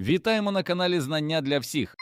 Вітаємо на каналі Знання для всіх.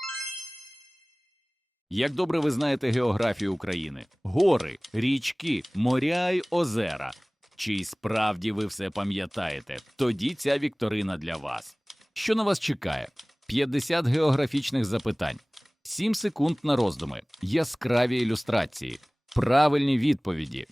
Як добре ви знаєте географію України: гори, річки, моря й озера. Чи справді ви все пам'ятаєте? Тоді ця вікторина для вас. Що на вас чекає? 50 географічних запитань, 7 секунд на роздуми, яскраві ілюстрації, правильні відповіді.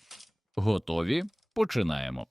Готові? Починаємо.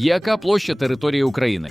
Яка площа території України?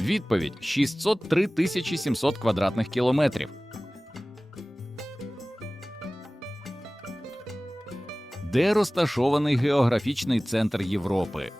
Відповідь 603 тисячі 700 квадратних кілометрів. Де розташований географічний центр Європи?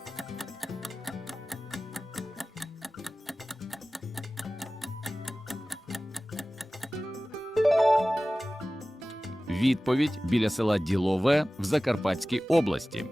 Відповідь біля села Ділове в Закарпатській області.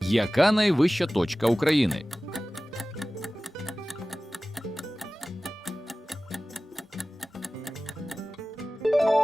Яка найвища точка України?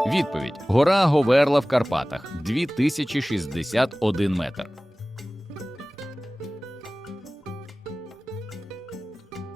Відповідь: Гора Говерла в Карпатах 2061 метр.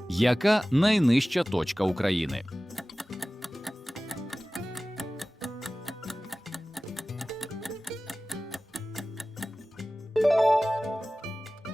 Яка найнижча точка України?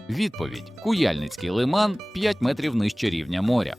Відповідь: Куяльницький лиман 5 метрів нижче рівня моря.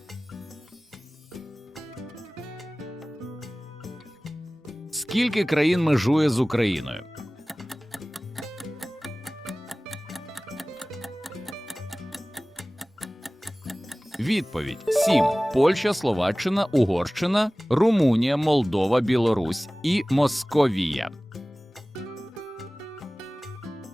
Скільки країн межує з Україною? Відповідь: 7. Польща, Словаччина, Угорщина, Румунія, Молдова, Білорусь і Московія.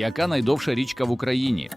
Яка найдовша річка в Україні?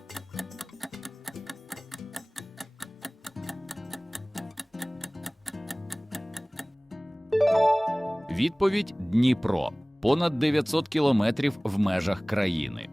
Відповідь Дніпро. Понад 900 кілометрів в межах країни.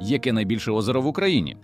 Яке найбільше озеро в Україні?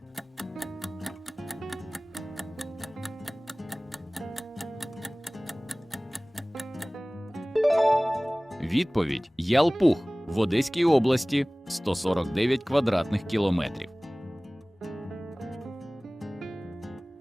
Відповідь Ялпух в Одеській області 149 квадратних кілометрів.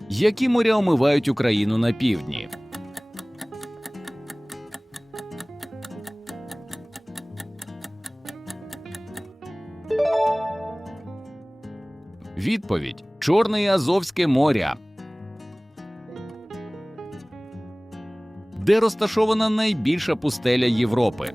Які моря омивають Україну на півдні? Відповідь Чорне Азовське моря. Де розташована найбільша пустеля Європи?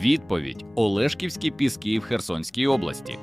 Відповідь Олешківські піски в Херсонській області.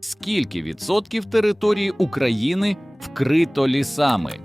Скільки відсотків території України вкрито лісами?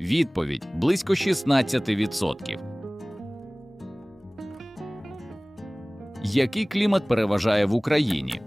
Відповідь близько 16%. Який клімат переважає в Україні?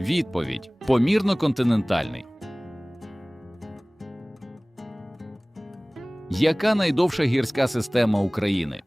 Відповідь помірно континентальний. Яка найдовша гірська система України?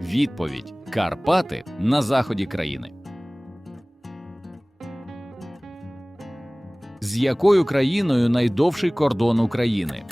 Відповідь Карпати на заході країни. З якою країною найдовший кордон України?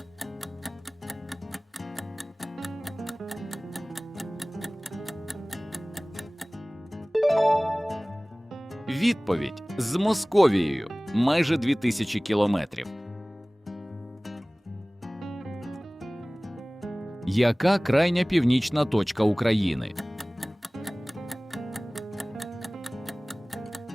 Відповідь з Московією майже 2000 кілометрів. Яка крайня північна точка України?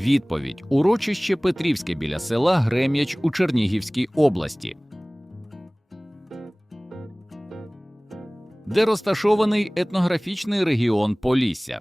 Відповідь урочище Петрівське біля села Грем'яч у Чернігівській області. Де розташований етнографічний регіон Полісся.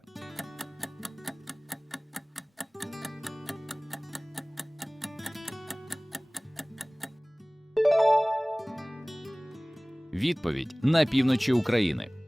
Відповідь на півночі України.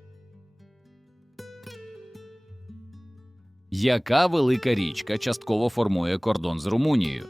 Яка велика річка частково формує кордон з Румунією?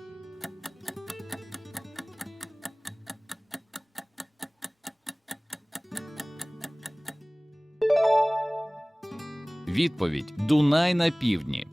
Відповідь Дунай на півдні.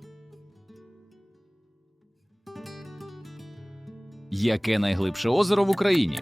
Яке найглибше озеро в Україні?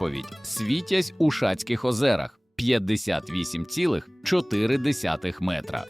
Відповідь Світязь у Шацьких озерах 58,4 метра.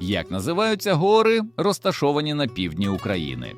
Як називаються гори, розташовані на півдні України?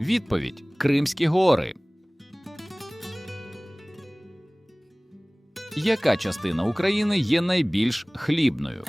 Відповідь Кримські гори. Яка частина України є найбільш хлібною?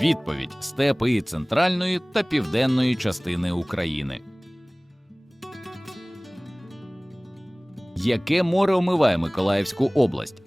Відповідь степи центральної та південної частини України. Яке море омиває Миколаївську область?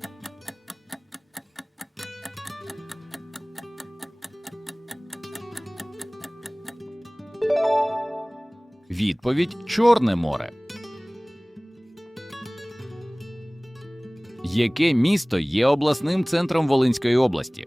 Відповідь Чорне море. Яке місто є обласним центром Волинської області?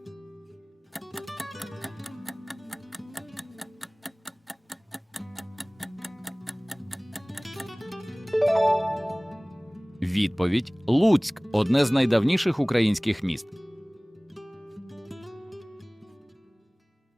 Відповідь Луцьк одне з найдавніших українських міст.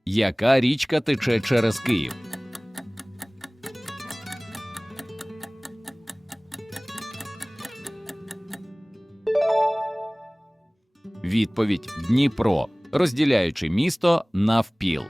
Яка річка тече через Київ? Відповідь Дніпро, розділяючи місто навпіл.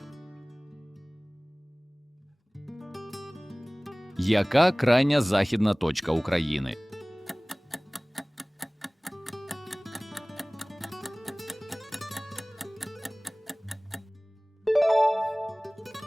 Яка крайня західна точка України?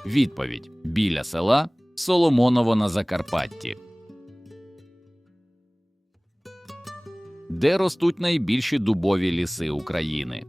Відповідь біля села Соломоново на Закарпатті. Де ростуть найбільші дубові ліси України?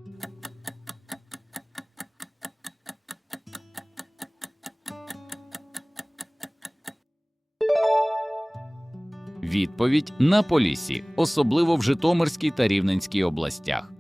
Відповідь на Поліссі, особливо в Житомирській та Рівненській областях.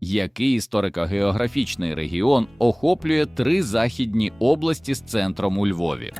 Який історико-географічний регіон охоплює три західні області з центром у Львові?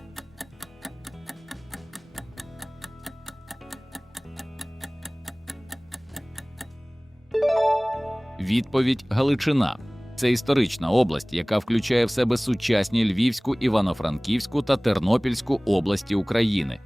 Відповідь Галичина. Це історична область, яка включає в себе сучасні Львівську, Івано-Франківську та Тернопільську області України.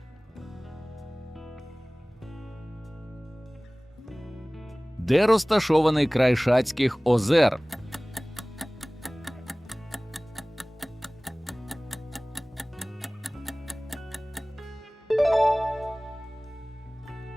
Де розташований край Шацьких озер?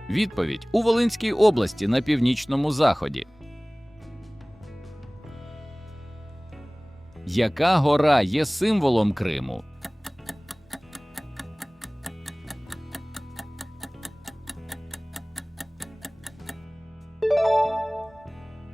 Відповідь у Волинській області на північному заході. Яка гора є символом Криму?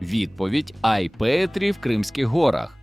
Відповідь Айпетрі в Кримських горах.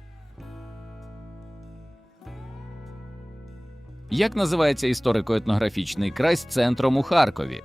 Як називається історико-етнографічний край з центром у Харкові?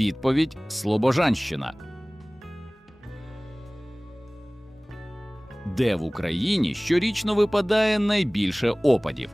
Відповідь Слобожанщина. Де в Україні щорічно випадає найбільше опадів?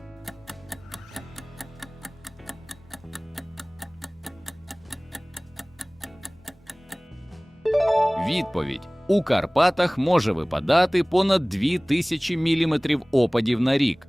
Відповідь у Карпатах може випадати понад 2000 мм опадів на рік.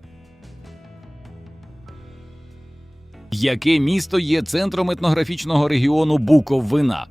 Яке місто є центром етнографічного регіону Буковина?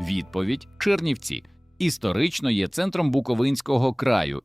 Відповідь Чернівці. Історично є центром Буковинського краю.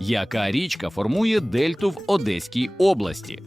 Яка річка формує дельту в Одеській області?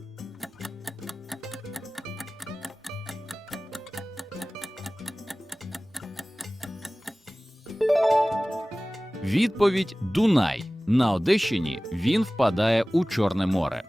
Відповідь Дунай. На Одещині він впадає у Чорне море.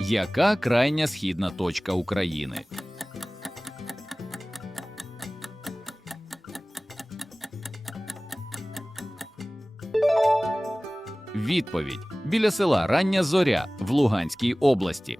Яка крайня східна точка України? Відповідь біля села Рання Зоря в Луганській області.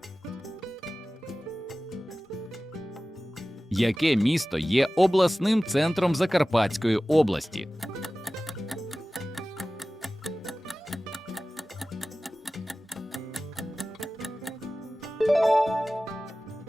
Яке місто є обласним центром Закарпатської області?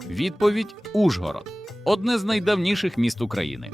Відповідь Ужгород одне з найдавніших міст України.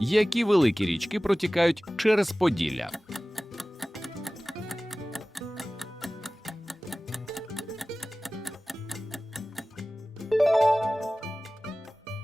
Які великі річки протікають через Поділля?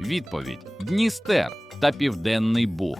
Відповідь Дністер та Південний Буг.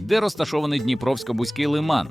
Де розташований Дніпровсько-Бузький лиман?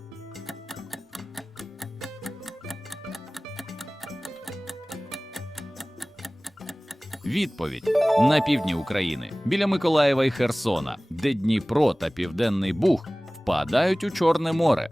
Відповідь на півдні України біля Миколаєва і Херсона, де Дніпро та Південний Буг впадають у Чорне море.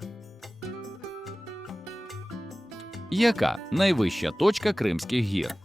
Яка найвища точка Кримських гір?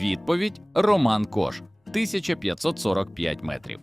Відповідь Роман Кош 1545 метрів.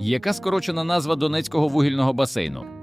Яка скорочена назва Донецького вугільного басейну?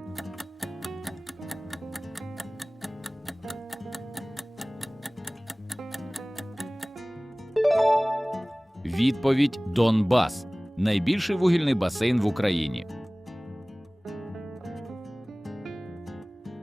Відповідь Донбас найбільший вугільний басейн в Україні.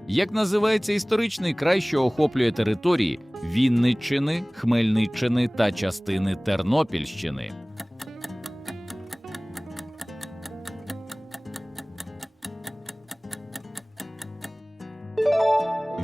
Як називається історичний край, що охоплює території Вінниччини, Хмельниччини та частини Тернопільщини?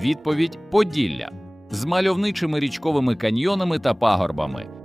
Відповідь Поділля з мальовничими річковими каньйонами та пагорбами.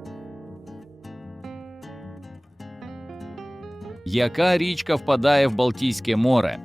Яка річка впадає в Балтійське море?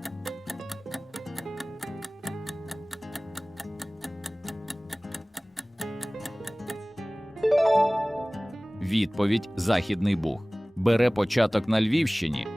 Відповідь Західний Буг бере початок на Львівщині.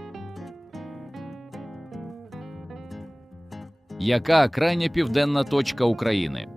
Яка крайня південна точка України?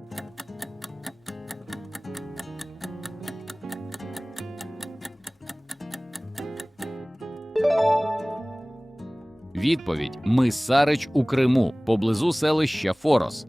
Відповідь Мис Сарич у Криму поблизу селища Форос.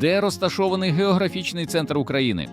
Де розташований географічний центр України?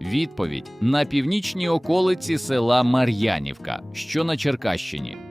Відповідь на північній околиці села Мар'янівка, що на Черкащині.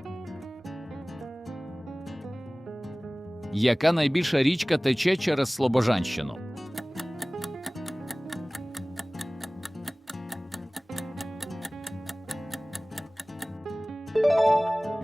Яка найбільша річка тече через Слобожанщину?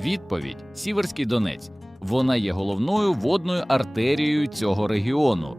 Відповідь Сіверський Донець. Вона є головною водною артерією цього регіону.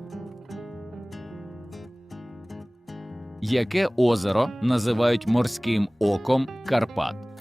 Яке озеро називають морським оком Карпат?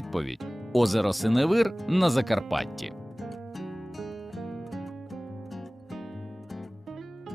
Відповідь Озеро Синевир на Закарпатті.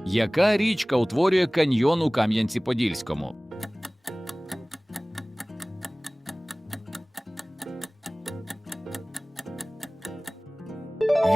Яка річка утворює каньйон у Кам'янці-Подільському?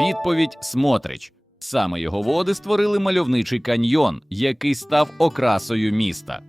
Відповідь Смотрич. Саме його води створили мальовничий каньйон, який став окрасою міста.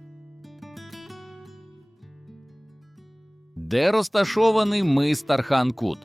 Де розташований мис Тархан-Кут?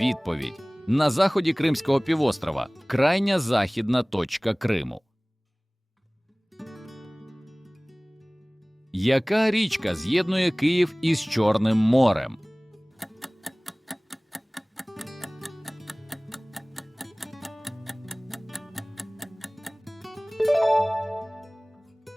Відповідь на заході Кримського півострова, крайня західна точка Криму. Яка річка з'єднує Київ із Чорним морем?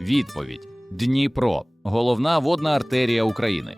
Відповідь Дніпро, головна водна артерія України.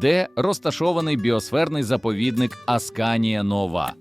Де розташований біосферний заповідник Асканія Нова?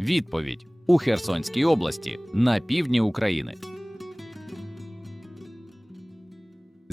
Відповідь у Херсонській області на півдні України.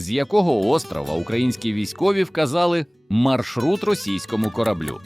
З якого острова українські військові вказали маршрут російському кораблю?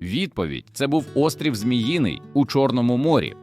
Відповідь це був острів Зміїний у Чорному морі.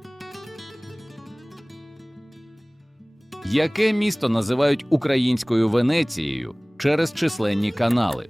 Яке місто називають українською Венецією через численні канали?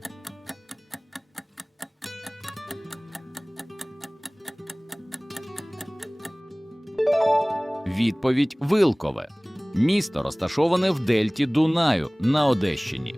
Відповідь Вилкове. Місто розташоване в дельті Дунаю на Одещині.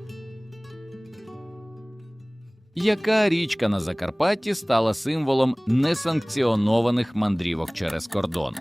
Яка річка на Закарпатті стала символом несанкціонованих мандрівок через кордон?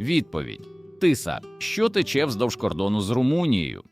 Відповідь Тиса, що тече вздовж кордону з Румунією.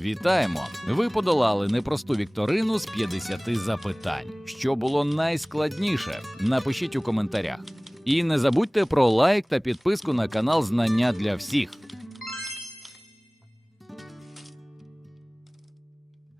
Вітаємо! Ви подолали непросту вікторину з 50 запитань. Що було найскладніше? Напишіть у коментарях. І не забудьте про лайк та підписку на канал Знання для всіх.